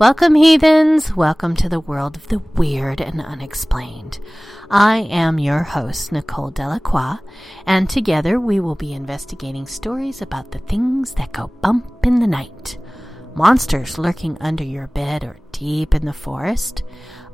Welcome, heathens! Welcome to the world of the weird and unexplained. I am your host, Nicole Delacroix, and together we will be investigating stories about the things that go bump in the night. Monsters lurking under your bed or deep in the forest,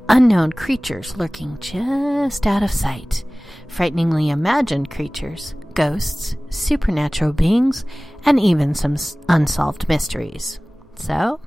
unknown creatures lurking just out of sight, frighteningly imagined creatures, ghosts, supernatural beings, and even some unsolved mysteries. So,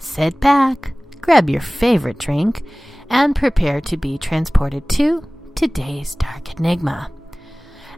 Sit back, grab your favorite drink, and prepare to be transported to today's Dark Enigma.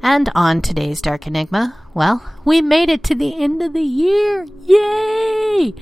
And on today's Dark Enigma, well, we made it to the end of the year. Yay!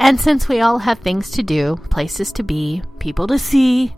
And since we all have things to do, places to be, people to see,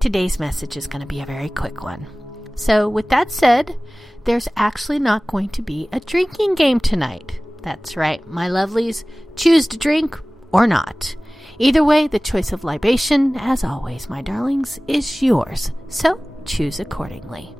today's message is going to be a very quick one. So, with that said, there's actually not going to be a drinking game tonight. That's right, my lovelies. Choose to drink or not. Either way, the choice of libation, as always, my darlings, is yours, so choose accordingly.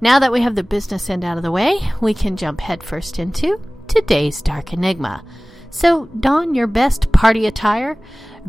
Now that we have the business end out of the way, we can jump headfirst into today's Dark Enigma. So don your best party attire,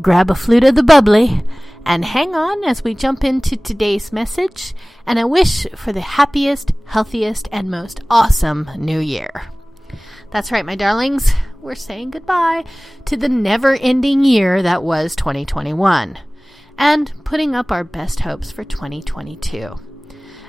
grab a flute of the bubbly, and hang on as we jump into today's message and a wish for the happiest, healthiest, and most awesome new year. That's right, my darlings. We're saying goodbye to the never ending year that was 2021 and putting up our best hopes for 2022.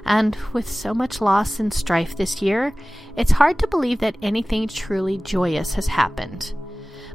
And with so much loss and strife this year, it's hard to believe that anything truly joyous has happened.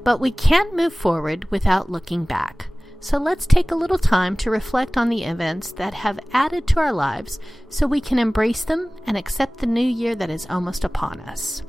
But we can't move forward without looking back. So let's take a little time to reflect on the events that have added to our lives so we can embrace them and accept the new year that is almost upon us.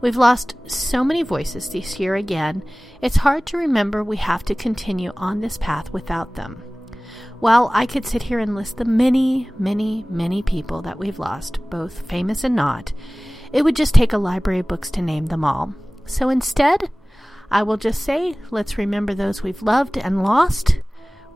We've lost so many voices this year again, it's hard to remember we have to continue on this path without them. While I could sit here and list the many, many, many people that we've lost, both famous and not, it would just take a library of books to name them all. So instead, I will just say let's remember those we've loved and lost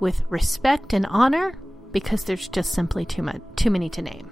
with respect and honor because there's just simply too much too many to name.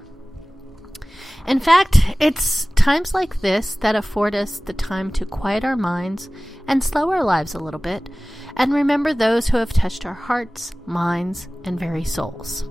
In fact, it's times like this that afford us the time to quiet our minds and slow our lives a little bit and remember those who have touched our hearts, minds, and very souls.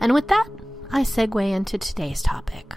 And with that, I segue into today's topic.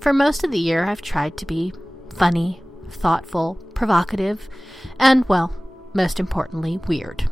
For most of the year, I've tried to be funny, thoughtful, provocative, and, well, most importantly, weird.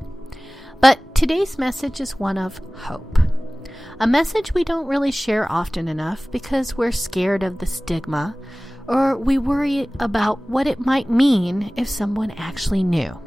But today's message is one of hope. A message we don't really share often enough because we're scared of the stigma or we worry about what it might mean if someone actually knew.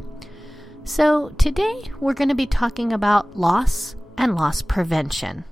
So, today we're going to be talking about loss and loss prevention,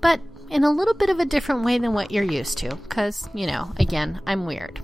but in a little bit of a different way than what you're used to, because, you know, again, I'm weird.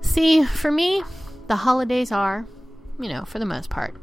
See, for me, the holidays are, you know, for the most part,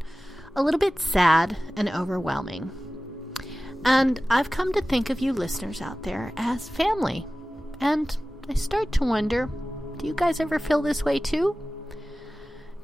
a little bit sad and overwhelming. And I've come to think of you listeners out there as family. And I start to wonder do you guys ever feel this way too?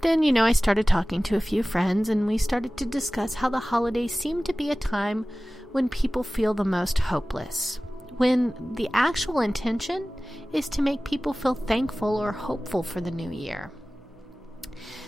Then, you know, I started talking to a few friends and we started to discuss how the holidays seem to be a time when people feel the most hopeless. When the actual intention is to make people feel thankful or hopeful for the new year.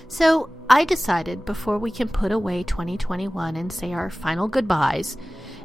So I decided before we can put away 2021 and say our final goodbyes,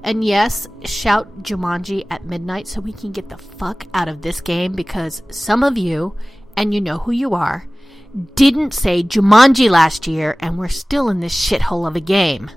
and yes, shout Jumanji at midnight so we can get the fuck out of this game because some of you, and you know who you are, didn't say Jumanji last year and we're still in this shithole of a game.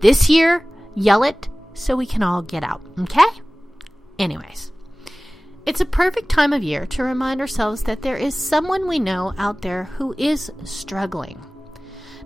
This year, yell it so we can all get out, okay? Anyways, it's a perfect time of year to remind ourselves that there is someone we know out there who is struggling.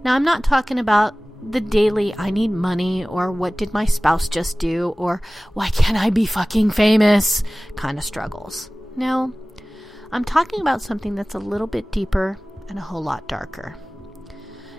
Now, I'm not talking about the daily I need money or what did my spouse just do or why can't I be fucking famous kind of struggles. No, I'm talking about something that's a little bit deeper and a whole lot darker.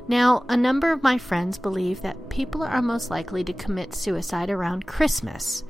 Now, a number of my friends believe that people are most likely to commit suicide around Christmas.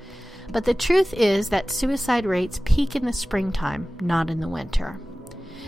But the truth is that suicide rates peak in the springtime, not in the winter.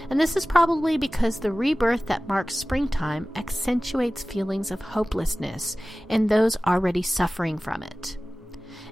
And this is probably because the rebirth that marks springtime accentuates feelings of hopelessness in those already suffering from it.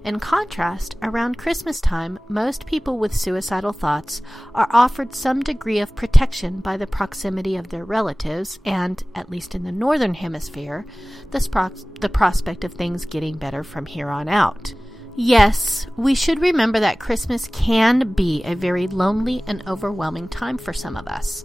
In contrast, around Christmas time, most people with suicidal thoughts are offered some degree of protection by the proximity of their relatives and, at least in the northern hemisphere, the, pro- the prospect of things getting better from here on out. Yes, we should remember that Christmas can be a very lonely and overwhelming time for some of us.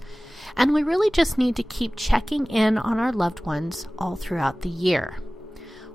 And we really just need to keep checking in on our loved ones all throughout the year.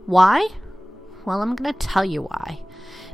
Why? Well, I'm going to tell you why.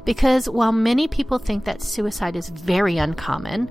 Because while many people think that suicide is very uncommon,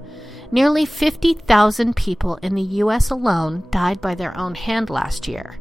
nearly 50,000 people in the U.S. alone died by their own hand last year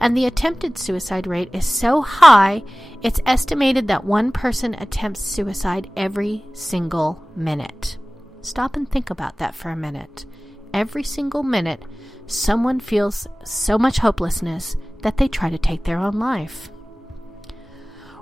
and the attempted suicide rate is so high, it's estimated that one person attempts suicide every single minute. Stop and think about that for a minute. Every single minute, someone feels so much hopelessness that they try to take their own life.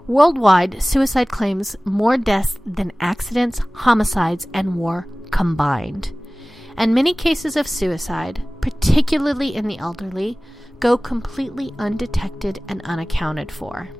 Worldwide, suicide claims more deaths than accidents, homicides, and war combined. And many cases of suicide, particularly in the elderly, go completely undetected and unaccounted for.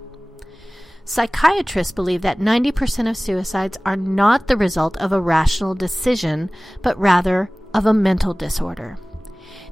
Psychiatrists believe that 90% of suicides are not the result of a rational decision, but rather of a mental disorder.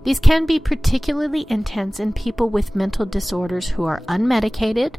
These can be particularly intense in people with mental disorders who are unmedicated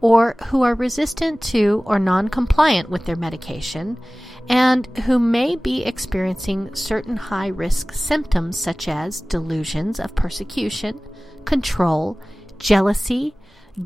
or who are resistant to or non compliant with their medication and who may be experiencing certain high risk symptoms such as delusions of persecution, control, jealousy,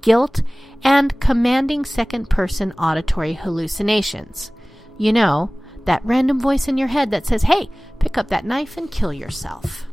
guilt, and commanding second person auditory hallucinations. You know, that random voice in your head that says, hey, pick up that knife and kill yourself.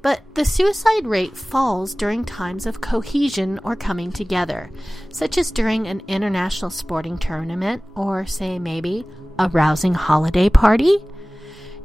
But the suicide rate falls during times of cohesion or coming together, such as during an international sporting tournament or, say, maybe a rousing holiday party.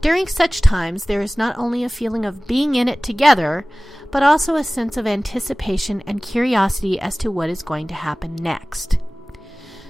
During such times, there is not only a feeling of being in it together, but also a sense of anticipation and curiosity as to what is going to happen next.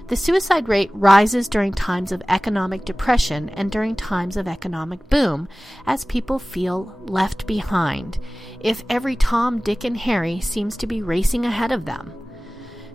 The suicide rate rises during times of economic depression and during times of economic boom as people feel left behind, if every Tom, Dick, and Harry seems to be racing ahead of them.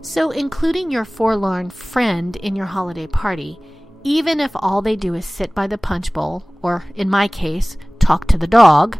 So, including your forlorn friend in your holiday party, even if all they do is sit by the punch bowl, or in my case, talk to the dog,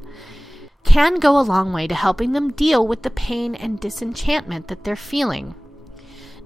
can go a long way to helping them deal with the pain and disenchantment that they're feeling.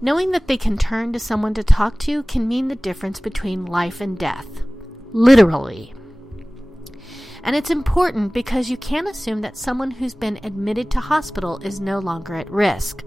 Knowing that they can turn to someone to talk to can mean the difference between life and death. Literally. And it's important because you can't assume that someone who's been admitted to hospital is no longer at risk.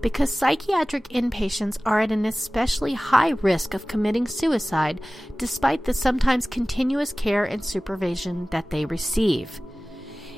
Because psychiatric inpatients are at an especially high risk of committing suicide despite the sometimes continuous care and supervision that they receive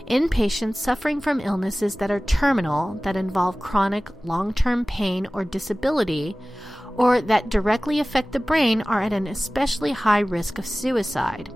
in patients suffering from illnesses that are terminal, that involve chronic long term pain or disability, or that directly affect the brain are at an especially high risk of suicide.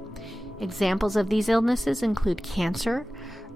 Examples of these illnesses include cancer,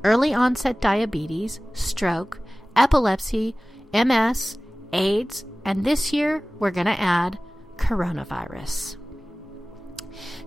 early onset diabetes, stroke, epilepsy, MS, AIDS, and this year we're going to add coronavirus.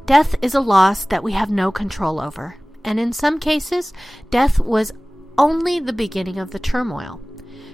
Death is a loss that we have no control over, and in some cases, death was only the beginning of the turmoil.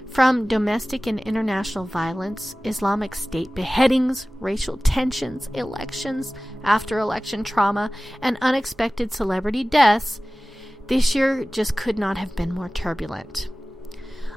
From domestic and international violence, Islamic State beheadings, racial tensions, elections, after election trauma, and unexpected celebrity deaths, this year just could not have been more turbulent.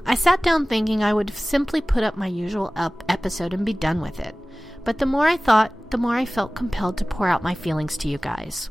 I sat down thinking I would simply put up my usual up episode and be done with it. But the more I thought, the more I felt compelled to pour out my feelings to you guys.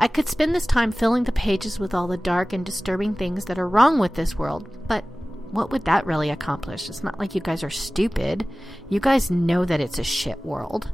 I could spend this time filling the pages with all the dark and disturbing things that are wrong with this world, but what would that really accomplish? It's not like you guys are stupid. You guys know that it's a shit world.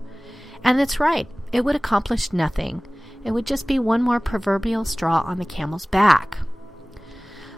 And it's right, it would accomplish nothing. It would just be one more proverbial straw on the camel's back.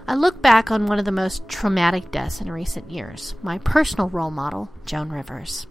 I look back on one of the most traumatic deaths in recent years, my personal role model, Joan Rivers.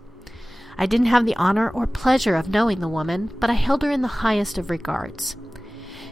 I didn't have the honor or pleasure of knowing the woman, but I held her in the highest of regards.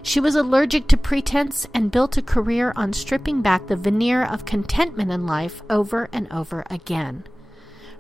She was allergic to pretense and built a career on stripping back the veneer of contentment in life over and over again.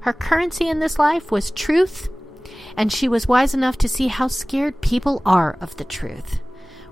Her currency in this life was truth, and she was wise enough to see how scared people are of the truth.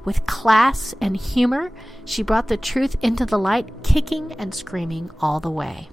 With class and humor, she brought the truth into the light, kicking and screaming all the way.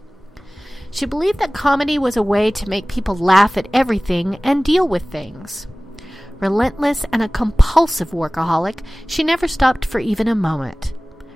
She believed that comedy was a way to make people laugh at everything and deal with things. Relentless and a compulsive workaholic, she never stopped for even a moment.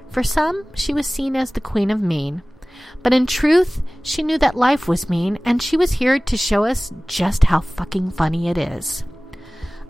For some, she was seen as the queen of mean. But in truth, she knew that life was mean, and she was here to show us just how fucking funny it is.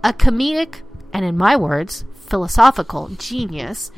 A comedic, and in my words, philosophical genius,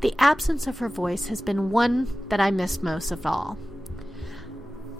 the absence of her voice has been one that I miss most of all.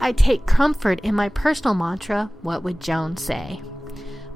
I take comfort in my personal mantra, what would Joan say?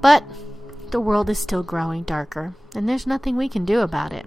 But the world is still growing darker, and there's nothing we can do about it.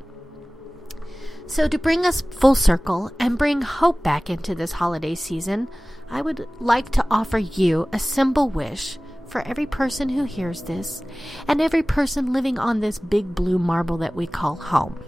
So, to bring us full circle and bring hope back into this holiday season, I would like to offer you a simple wish for every person who hears this and every person living on this big blue marble that we call home.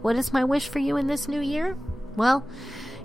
What is my wish for you in this new year? Well,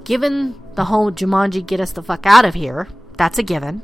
given the whole Jumanji get us the fuck out of here, that's a given.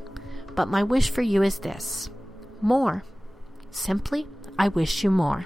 But my wish for you is this more. Simply, I wish you more.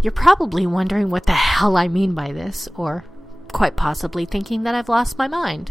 You're probably wondering what the hell I mean by this, or quite possibly thinking that I've lost my mind.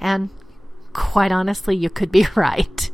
And quite honestly, you could be right.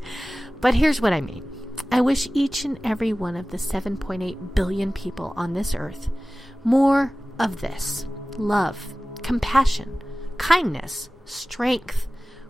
But here's what I mean I wish each and every one of the 7.8 billion people on this earth more of this love, compassion, kindness, strength,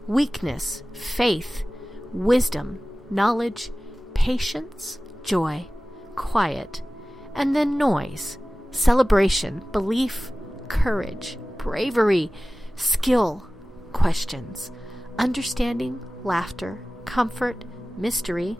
weakness, faith, wisdom, knowledge, patience, joy, quiet, and then noise, celebration, belief, courage, bravery, skill, questions, understanding, laughter, comfort, mystery,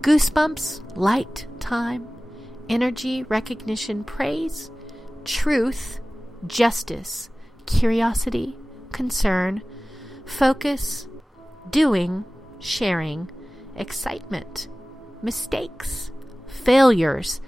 goosebumps, light, time, energy, recognition, praise, truth, justice, curiosity, concern, focus, doing, sharing, excitement, mistakes, failures,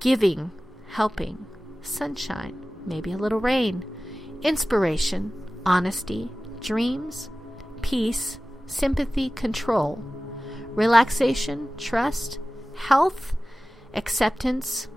giving, helping, sunshine, maybe a little rain, inspiration, honesty, dreams, peace, sympathy, control, relaxation, trust, health, acceptance,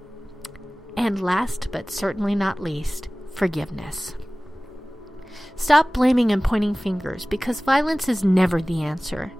and last but certainly not least, forgiveness. Stop blaming and pointing fingers because violence is never the answer.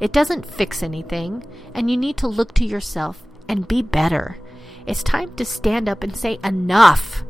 It doesn't fix anything, and you need to look to yourself and be better. It's time to stand up and say enough,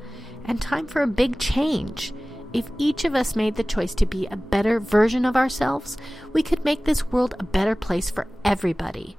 and time for a big change. If each of us made the choice to be a better version of ourselves, we could make this world a better place for everybody.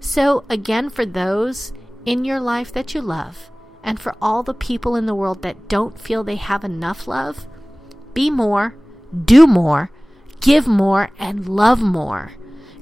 So, again, for those in your life that you love, and for all the people in the world that don't feel they have enough love, be more, do more, give more, and love more.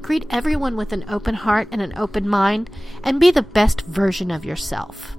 Greet everyone with an open heart and an open mind, and be the best version of yourself.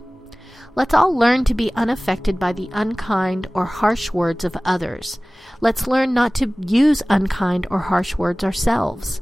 Let's all learn to be unaffected by the unkind or harsh words of others. Let's learn not to use unkind or harsh words ourselves.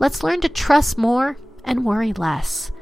Let's learn to trust more and worry less.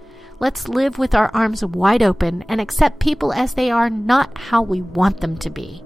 Let's live with our arms wide open and accept people as they are, not how we want them to be.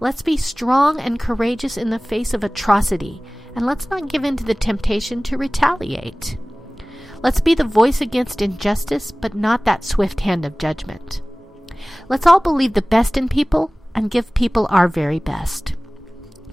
Let's be strong and courageous in the face of atrocity, and let's not give in to the temptation to retaliate. Let's be the voice against injustice, but not that swift hand of judgment. Let's all believe the best in people and give people our very best.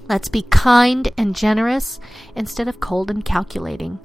Let's be kind and generous instead of cold and calculating.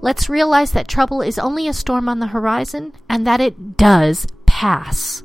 Let's realize that trouble is only a storm on the horizon and that it does pass.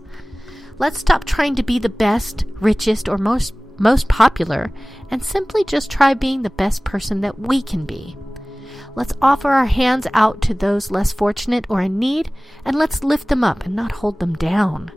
Let's stop trying to be the best, richest, or most, most popular and simply just try being the best person that we can be. Let's offer our hands out to those less fortunate or in need, and let's lift them up and not hold them down.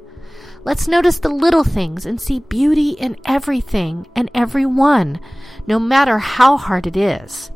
Let's notice the little things and see beauty in everything and everyone, no matter how hard it is.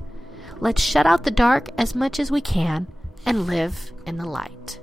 Let's shut out the dark as much as we can and live in the light.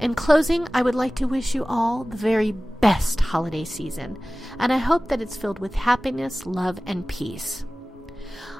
In closing, I would like to wish you all the very best holiday season, and I hope that it's filled with happiness, love, and peace.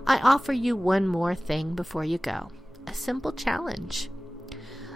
I offer you one more thing before you go a simple challenge.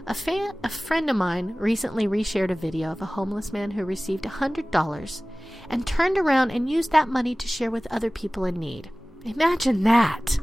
A, fan, a friend of mine recently reshared a video of a homeless man who received $100 and turned around and used that money to share with other people in need. Imagine that!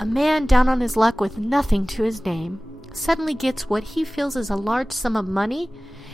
A man down on his luck with nothing to his name suddenly gets what he feels is a large sum of money,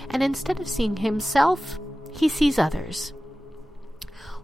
and instead of seeing himself, he sees others.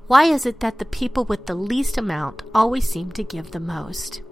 Why is it that the people with the least amount always seem to give the most?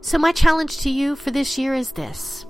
So, my challenge to you for this year is this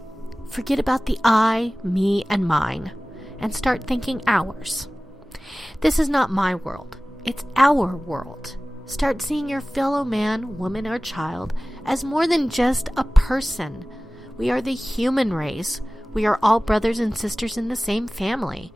Forget about the I, me, and mine, and start thinking ours. This is not my world, it's our world. Start seeing your fellow man, woman, or child as more than just a person. We are the human race. We are all brothers and sisters in the same family.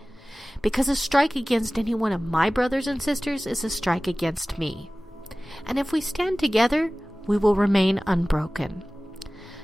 Because a strike against any one of my brothers and sisters is a strike against me. And if we stand together, we will remain unbroken.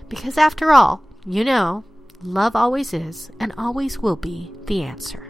Because after all, you know, Love always is and always will be the answer.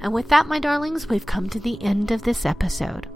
And with that, my darlings, we've come to the end of this episode.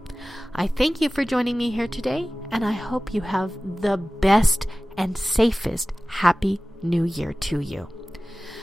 I thank you for joining me here today, and I hope you have the best and safest Happy New Year to you.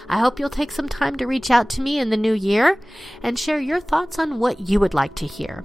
I hope you'll take some time to reach out to me in the new year and share your thoughts on what you would like to hear.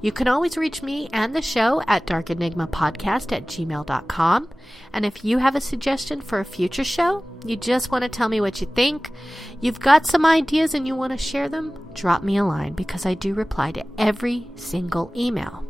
You can always reach me and the show at darkenigmapodcast at gmail.com. And if you have a suggestion for a future show, you just want to tell me what you think, you've got some ideas and you want to share them, drop me a line because I do reply to every single email.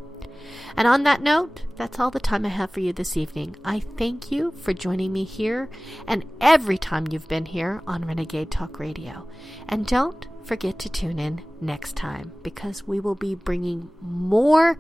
And on that note, that's all the time I have for you this evening. I thank you for joining me here and every time you've been here on Renegade Talk Radio. And don't forget to tune in next time because we will be bringing more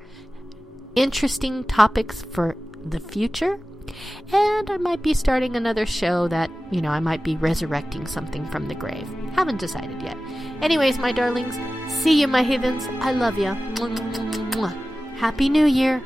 interesting topics for the future. And I might be starting another show that, you know, I might be resurrecting something from the grave. Haven't decided yet. Anyways, my darlings, see you, my heavens. I love you. Happy New Year.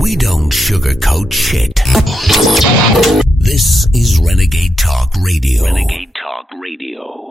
We don't sugarcoat shit. This is Renegade Talk Radio. Renegade Talk Radio.